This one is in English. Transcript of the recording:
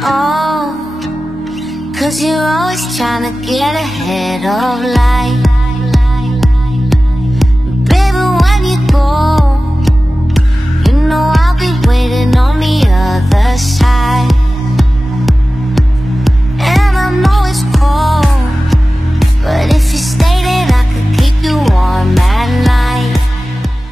Oh, cause you're always trying to get ahead of life.